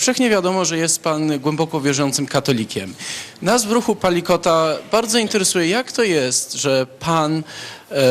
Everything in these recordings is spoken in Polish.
Wszechnie wiadomo, że jest pan głęboko wierzącym katolikiem. Nas w ruchu Palikota bardzo interesuje, jak to jest, że pan e,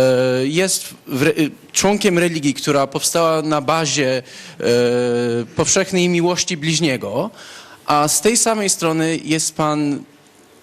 jest re, członkiem religii, która powstała na bazie e, powszechnej miłości bliźniego, a z tej samej strony jest pan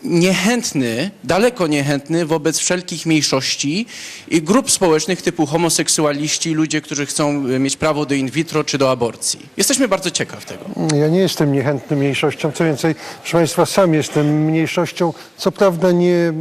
niechętny, daleko niechętny wobec wszelkich mniejszości i grup społecznych typu homoseksualiści, ludzie, którzy chcą e, mieć prawo do in vitro czy do aborcji. Jesteśmy bardzo ciekaw tego. Ja nie jestem niechętny mniejszością. Co więcej, proszę Państwa, sam jestem mniejszością, co prawda nie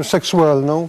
e, seksualną.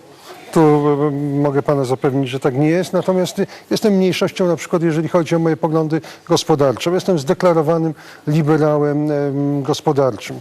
Tu e, mogę Pana zapewnić, że tak nie jest. Natomiast jestem mniejszością na przykład, jeżeli chodzi o moje poglądy gospodarcze. Jestem zdeklarowanym liberałem em, gospodarczym.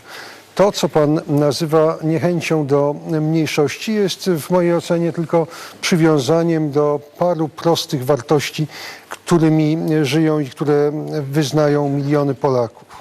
To, co Pan nazywa niechęcią do mniejszości, jest w mojej ocenie tylko przywiązaniem do paru prostych wartości, którymi żyją i które wyznają miliony Polaków.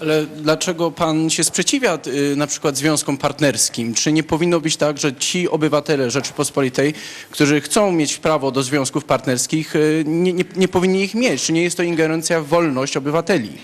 Ale dlaczego pan się sprzeciwia y, na przykład związkom partnerskim? Czy nie powinno być tak, że ci obywatele Rzeczypospolitej, którzy chcą mieć prawo do związków partnerskich, y, nie, nie, nie powinni ich mieć? Czy nie jest to ingerencja w wolność obywateli?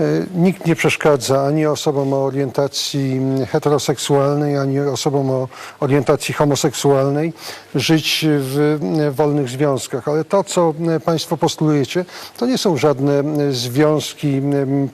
E, Nikt nie przeszkadza ani osobom o orientacji heteroseksualnej, ani osobom o orientacji homoseksualnej żyć w e, wolnych związkach. Ale to, co e, Państwo postulujecie, to nie są żadne związki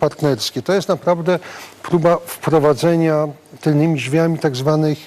partnerskie. To jest naprawdę próba wprowadzenia tylnymi drzwiami tak zwanych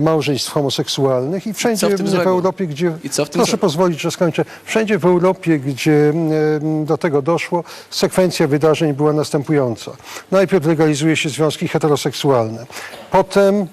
małżeństw homoseksualnych i wszędzie w tym w złego? Europie, gdzie... I w Proszę złego? pozwolić, że skończę. Wszędzie w Europie, gdzie e, do tego doszło, sekwencja wydarzeń była następująca. Najpierw legalizuje się związki heteroseksualne. Potem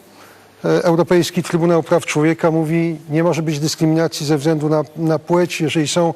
Europejski Trybunał Praw Człowieka mówi, nie może być dyskryminacji ze względu na, na płeć, jeżeli są,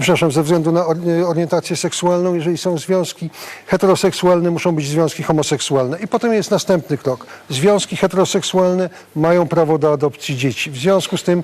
przepraszam, ze względu na e, orientację seksualną, jeżeli są związki heteroseksualne, muszą być związki homoseksualne. I potem jest następny krok. Związki heteroseksualne mają prawo do adopcji dzieci. W związku z tym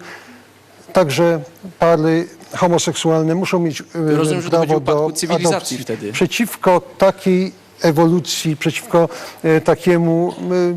Także pary homoseksualne muszą mieć e, Rozumiem, prawo do cywilizacji adopcji. wtedy. Przeciwko takiej ewolucji, przeciwko e, takiemu e,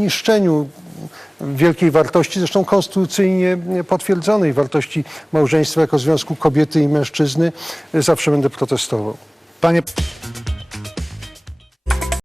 niszczeniu wielkiej wartości, zresztą konstytucyjnie potwierdzonej wartości małżeństwa jako związku kobiety i mężczyzny, zawsze będę protestował. Panie